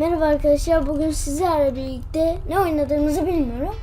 Merhaba arkadaşlar. Bugün sizlerle birlikte ne oynadığımızı bilmiyorum.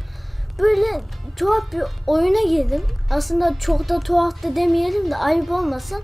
Böyle tuhaf bir oyuna girdim. Aslında çok da tuhaf da demeyelim de ayıp olmasın.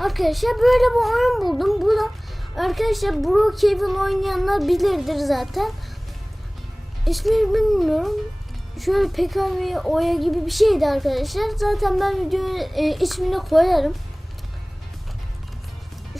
Arkadaşlar böyle bir oyun buldum. Bu da arkadaşlar Brookhaven oynayanlar bilirdir zaten. İsmini bilmiyorum. Şöyle PKV Oya gibi bir şeydi arkadaşlar. Zaten ben videonun e, ismini koyarım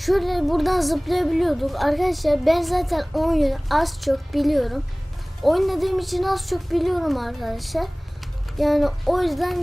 şöyle buradan zıplayabiliyorduk. Arkadaşlar ben zaten oyunu az çok biliyorum. Oynadığım için az çok biliyorum arkadaşlar. Yani o yüzden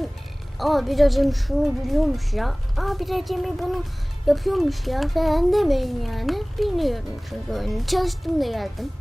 aa bir acemi şunu biliyormuş ya. Aa bir acemi bunu yapıyormuş ya falan demeyin yani. Biliyorum çünkü oyunu. Çalıştım da geldim.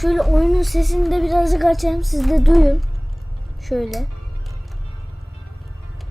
Şöyle oyunun sesini de birazcık açayım. Siz de duyun. Şöyle.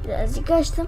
Birazcık açtım.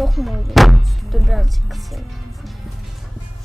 Çok mu oluyor? Dur birazcık kısayım.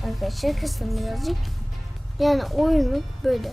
Arkadaşlar kıstım birazcık. Yani oyunu böyle.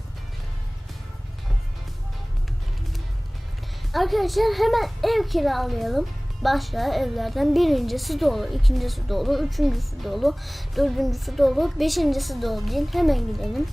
Arkadaşlar hemen ev kiralayalım. Başla evlerden birincisi dolu, ikincisi dolu, üçüncüsü dolu, dördüncüsü dolu, beşincisi dolu deyin. Hemen gidelim.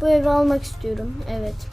Bu evi almak istiyorum. Evet.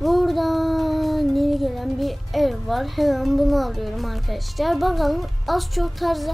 Buradan yeni gelen bir ev var. Hemen bunu alıyorum arkadaşlar. Bakalım az çok tarzı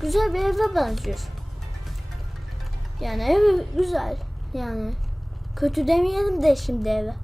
güzel bir eve benziyor. Yani ev güzel. Yani kötü demeyelim de şimdi eve.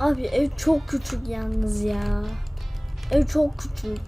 Abi ev çok küçük yalnız ya. Ev çok küçük.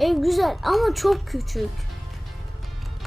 Ev güzel ama çok küçük.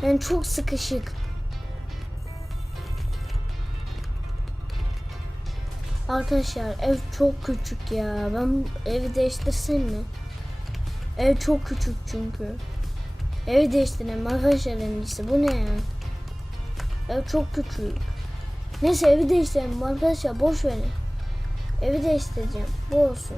Yani çok sıkışık. Arkadaşlar ev çok küçük ya. Ben evi değiştirsem mi? Ev çok küçük çünkü. Evi değiştirelim arkadaşlar en iyisi. Bu ne ya? Ev çok küçük. Neyse evi değiştirelim arkadaşlar. Boş verin. Evi değiştireceğim. Bu olsun.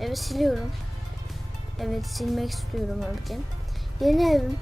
Evi siliyorum. Evet silmek istiyorum abicim. Yeni evim.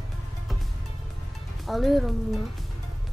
Alıyorum bunu.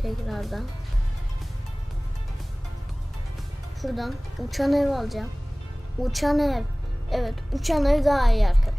Tekrardan. Şuradan uçan ev alacağım. Uçan ev. Evet uçan ev daha iyi arkadaşlar.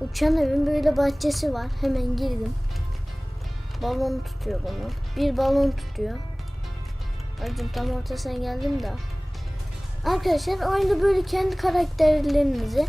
Uçan evin böyle bahçesi var. Hemen girdim. Balon tutuyor bunu. Bir balon tutuyor. Acım tam ortasına geldim de. Arkadaşlar oyunda böyle kendi karakterlerinizi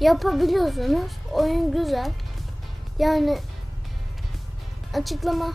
yapabiliyorsunuz. Oyun güzel. Yani açıklama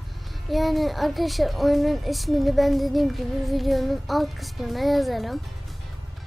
yani arkadaşlar oyunun ismini ben dediğim gibi videonun alt kısmına yazarım.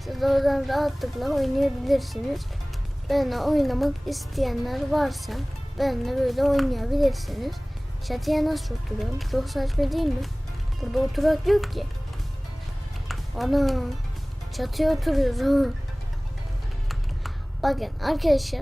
Siz oradan rahatlıkla oynayabilirsiniz. Benimle oynamak isteyenler varsa benimle böyle oynayabilirsiniz. Çatıya nasıl oturuyorum? Çok saçma değil mi? Burada oturak yok ki. Ana çatıya oturuyoruz. Bakın arkadaşlar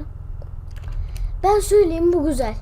ben söyleyeyim bu güzel.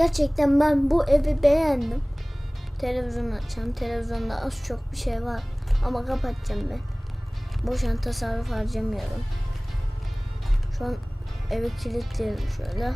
Gerçekten ben bu evi beğendim. Televizyon açacağım. Televizyonda az çok bir şey var. Ama kapatacağım ben. Boşan tasarruf harcamayalım. Şu an evi kilitleyelim şöyle.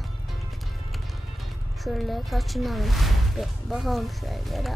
Şöyle kaçınalım. Bakalım şu.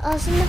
Aslında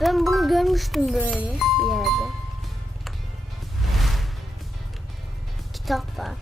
ben bunu görmüştüm böyle bir yerde. Kitap var.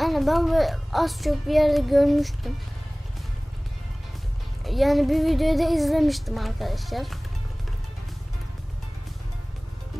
Aynen ben böyle az çok bir yerde görmüştüm. Yani bir videoda izlemiştim arkadaşlar.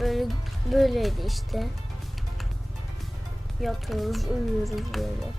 Böyle böyleydi işte. Yatıyoruz, uyuyoruz böyle.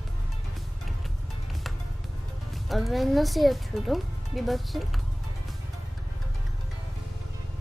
Abi ben nasıl yatıyordum? Bir bakayım.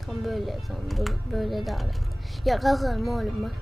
Tam böyle, tam böyle daha rahat. Ya kalkarım oğlum bak.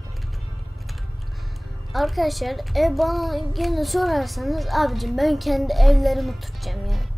Arkadaşlar ev bana gene sorarsanız abicim ben kendi evlerimi tutacağım yani.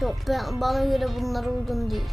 Yok ben, bana göre bunlar uygun değil.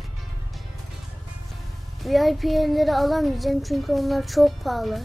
VIP evleri alamayacağım çünkü onlar çok pahalı.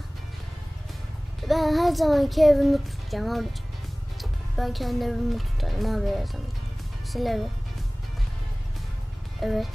Ben her zamanki evimi tutacağım abicim. Ben kendi evimi tutarım abi her zaman. Sil evi. Evet.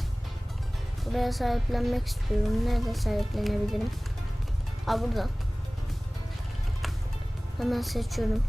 Buraya sahiplenmek istiyorum. Nerede sahiplenebilirim? Aa burada. Hemen seçiyorum.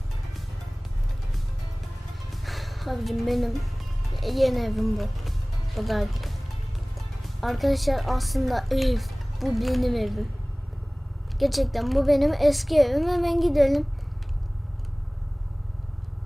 Abicim benim Yeni evim bu. Bu da Arkadaşlar aslında ev bu benim evim. Gerçekten bu benim eski evim. Hemen gidelim.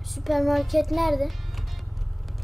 Süpermarket nerede?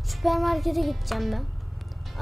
Süpermarkete gideceğim ben.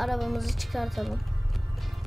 Arabamızı çıkartalım.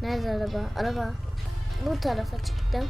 Nerede araba? Araba bu tarafa çıktım.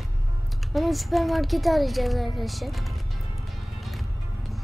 Hemen süpermarketi arayacağız arkadaşlar.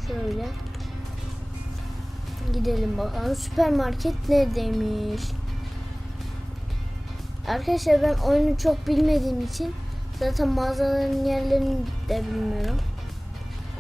Şöyle. Gidelim bakalım. Süpermarket neredeymiş? Arkadaşlar ben oyunu çok bilmediğim için zaten mağazaların yerlerini de bilmiyorum.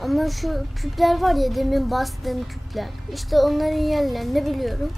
Ama şu küpler var ya demin bastığım küpler. İşte onların yerlerini biliyorum.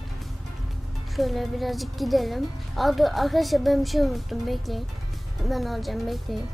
Şöyle birazcık gidelim. Aa, dur, arkadaşlar ben bir şey unuttum. Bekleyin. Ben alacağım. Bekleyin.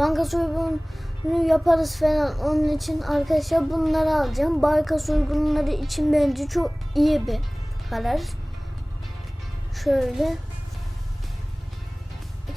Banka soygunu yaparız falan. Onun için arkadaşlar bunları alacağım. Banka soygunları için bence çok iyi bir karar. Şöyle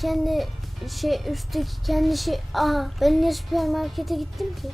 kendi şey üstteki kendi şey aha ben niye süpermarkete gittim ki?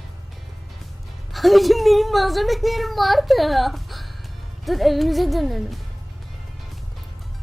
Abicim benim malzemelerim vardı. Dur evimize dönelim.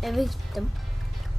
Eve gittim.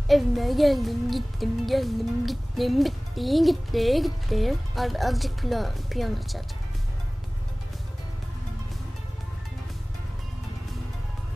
Evime geldim, gittim, geldim, gittim, bitti, gitti, gitti. Az- Azıcık piyano, piyano çalacağım.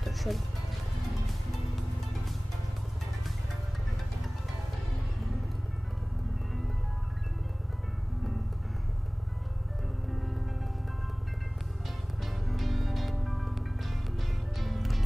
Dur şöyle.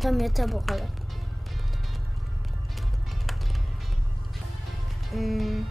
Tam yeter bu kadar. Hmm.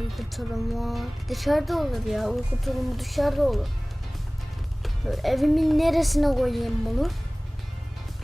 Uyku tulumu dışarıda olur ya. Uyku tulumu dışarıda olur. Böyle evimin neresine koyayım bunu?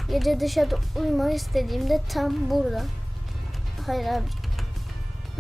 Gece dışarıda uyumak istediğimde tam burada. Hayır abi.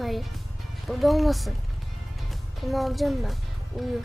Hayır. Burada olmasın. Bunu alacağım ben. Uyu.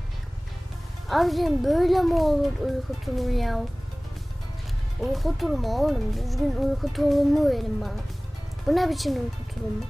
Abicim böyle mi olur uyku tulumu ya? Uyku tulumu oğlum. Düzgün uyku tulumu verin bana. Bu ne biçim uyku tulumu?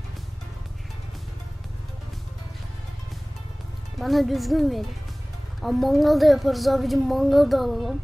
Bana düzgün verin. Ama mangal da yaparız abicim. Mangal da alalım.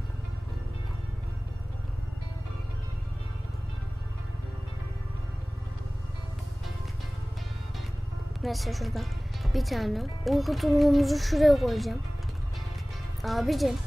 Mesela şuradan bir tane uyku tulumumuzu şuraya koyacağım. Abicim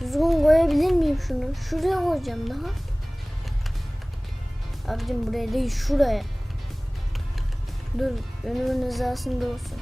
düzgün koyabilir miyim şunu? Şuraya koyacağım daha. Abicim buraya değil şuraya. Dur önümün hizasında olsun.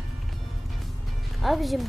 Abicim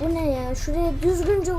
bu ne ya? Şuraya düzgünce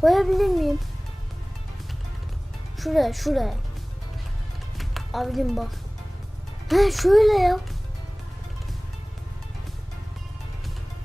koyabilir miyim? Şuraya şuraya. Abicim bak. He şöyle ya.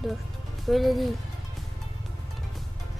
Dur. Böyle değil.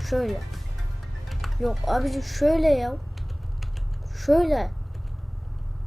Şöyle. Yok abicim şöyle ya. Şöyle.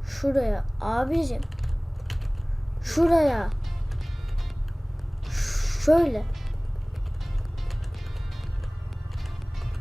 Şuraya abicim. Şuraya. Şöyle.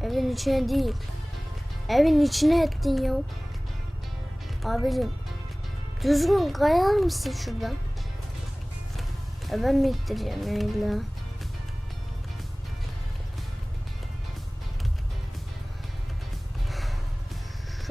Evin içine değil. Evin içine ettin ya. Abicim. Düzgün kayar mısın şuradan? E ben mi ittireceğim ya?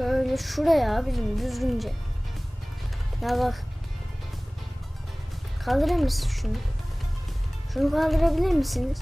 Şöyle şuraya abicim düzgünce. Ya bak. Kaldırır mısın şunu? Şunu kaldırabilir misiniz?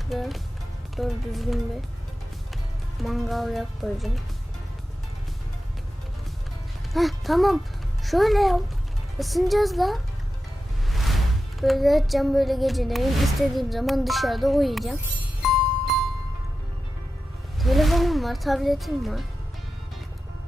Şuraya doğru düzgün bir mangal yap bacım. Heh tamam. Şöyle yap. Isınacağız da. Böyle yatacağım böyle geceleyin. istediğim zaman dışarıda uyuyacağım. Var, tabletim var.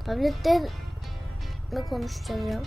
Tablette ne konuşacağız ya?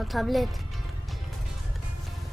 Aa, tablet.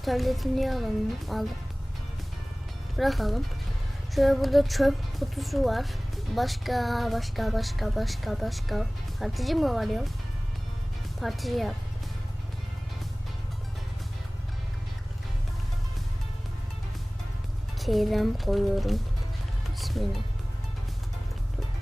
Tableti niye alalım? Aldım. Bırakalım. Şöyle burada çöp kutusu var. Başka, başka, başka, başka, başka. Partici mi var ya? Partici yap. Kerem koyuyorum. İsmini.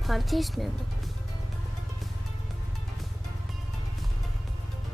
Parti ismi mi?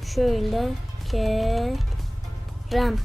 Şöyle Kerem.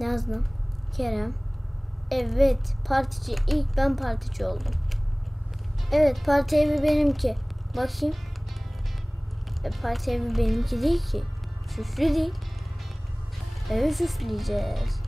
Yazdım. Kerem. Evet. Partici. ilk ben partici oldum. Evet. Parti evi benimki. Bakayım. E, parti evi benimki değil ki. Süslü değil. Evi süsleyeceğiz.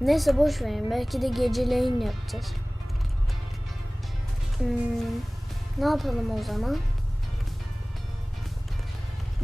Neyse boş verin. Belki de geceleyin yapacağız. Hmm, ne yapalım o zaman?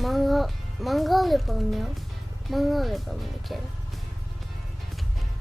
Mangal, mangal yapalım ya. Mangal yapalım bir kere.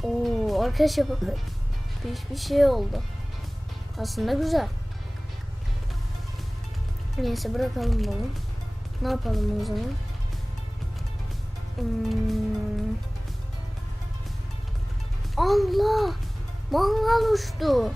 Oo, arkadaşlar bakın. Bir, bir şey oldu. Aslında güzel. Neyse bırakalım bunu. Ne yapalım o zaman? Hmm. Allah! Mangal uçtu.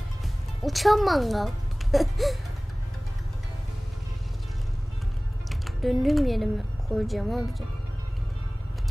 Uçan mangal. Döndüğüm yerime koyacağım abicim.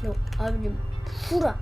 Yok abicim. Şura.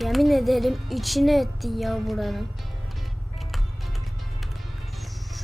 Yemin ederim içine etti ya buranın.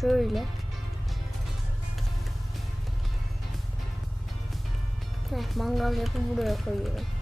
Şöyle. Heh, mangal yapıp buraya koyuyorum.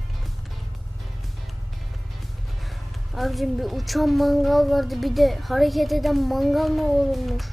Abicim bir uçan mangal vardı bir de hareket eden mangal mı olurmuş?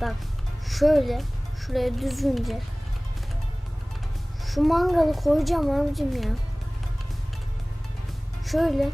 Bak şöyle şuraya düzgünce şu mangalı koyacağım abicim ya. Şöyle.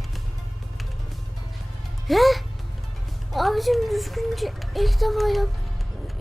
He? Abicim düzgünce ilk defa yap,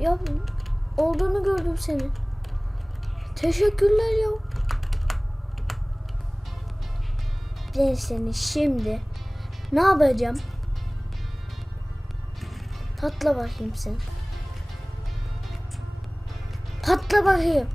yap olduğunu gördüm seni. Teşekkürler ya. Ben seni şimdi ne yapacağım? Patla bakayım sen. Patla bakayım.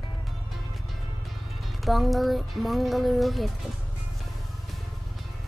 Mangalı, mangalı yok ettim.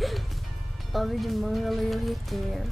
Abicim mangalı yok ettim ya.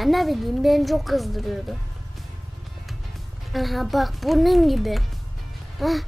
ya. Ne bileyim beni çok kızdırıyordu. Aha bak bunun gibi. Hah.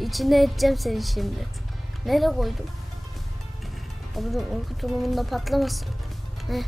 İçine edeceğim seni şimdi. Nereye koydum? Abicim uyku tulumunda patlamasın. Heh.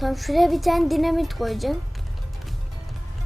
Tam şuraya bir tane dinamit koyacağım.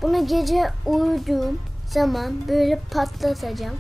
Bunu gece uyuduğum zaman böyle patlatacağım.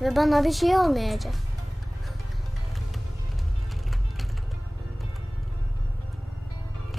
Ve bana bir şey olmayacak.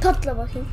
Patla bakayım.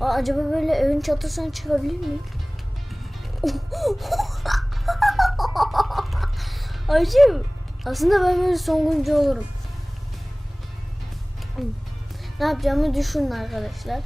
Aa, acaba böyle evin çatısına çıkabilir miyim? Acım. Aslında ben böyle sonuncu olurum. Ne yapacağımı düşünün arkadaşlar.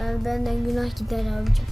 Yani benden günah gider abicim.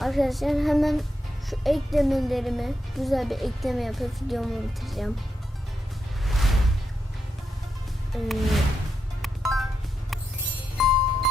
Arkadaşlar hemen şu eklemelerimi güzel bir ekleme yapıp videomu bitireceğim. Ee,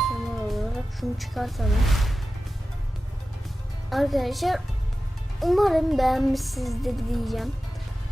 kenar olarak şunu çıkartalım. Arkadaşlar umarım beğenmişsinizdir diyeceğim.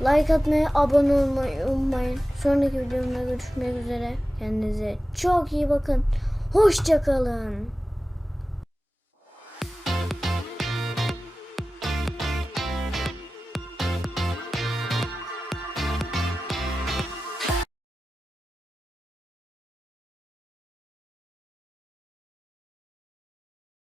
Like atmayı, abone olmayı unutmayın. Sonraki videomda görüşmek üzere. Kendinize çok iyi bakın. Hoşçakalın.